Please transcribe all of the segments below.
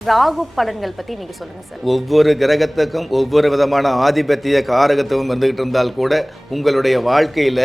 ராகு பலன்கள் பத்தி நீங்க சொல்லுங்க சார். ஒவ்வொரு கிரகத்துக்கும் ஒவ்வொரு விதமான ஆதிபத்திய காரகத்துவம் இருந்துகிட்டு இருந்தால் கூட உங்களுடைய வாழ்க்கையில்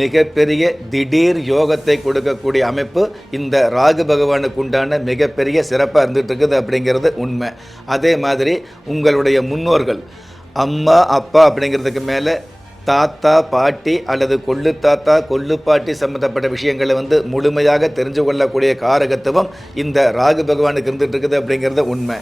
மிகப்பெரிய திடீர் யோகத்தை கொடுக்கக்கூடிய அமைப்பு இந்த ராகு பகவானுக்கு உண்டான மிகப்பெரிய சிறப்பாக இருந்துட்டு இருக்குது அப்படிங்கிறது உண்மை. அதே மாதிரி உங்களுடைய முன்னோர்கள் அம்மா அப்பா அப்படிங்கிறதுக்கு மேலே தாத்தா பாட்டி அல்லது கொள்ளு தாத்தா கொள்ளு பாட்டி சம்மந்தப்பட்ட விஷயங்களை வந்து முழுமையாக தெரிஞ்சு கொள்ளக்கூடிய காரகத்துவம் இந்த ராகு பகவானுக்கு இருந்துட்டு இருக்குது அப்படிங்கிறது உண்மை.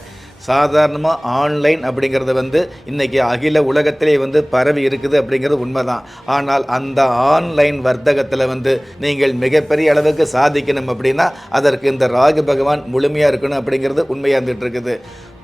சாதாரணமாக ஆன்லைன் அப்படிங்கிறது வந்து இன்றைக்கி அகில உலகத்திலே வந்து பரவி இருக்குது அப்படிங்கிறது உண்மைதான். ஆனால் அந்த ஆன்லைன் வர்த்தகத்தில் வந்து நீங்கள் மிகப்பெரிய அளவுக்கு சாதிக்கணும் அப்படின்னா அதற்கு இந்த ராகு பகவான் முழுமையாக இருக்கணும் அப்படிங்கிறது உண்மையாக இருந்துகிட்டு இருக்குது.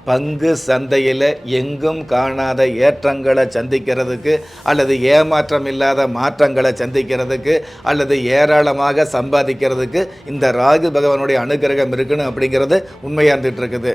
பங்கு சந்தையில் எங்கும் காணாத ஏற்றங்களை சந்திக்கிறதுக்கு அல்லது ஏமாற்றம் இல்லாத மாற்றங்களை சந்திக்கிறதுக்கு அல்லது ஏராளமாக சம்பாதிக்கிறதுக்கு இந்த ராகு பகவானுடைய அனுகிரகம் இருக்கணும் அப்படிங்கிறது உண்மையாக இருந்துகிட்டு இருக்குது.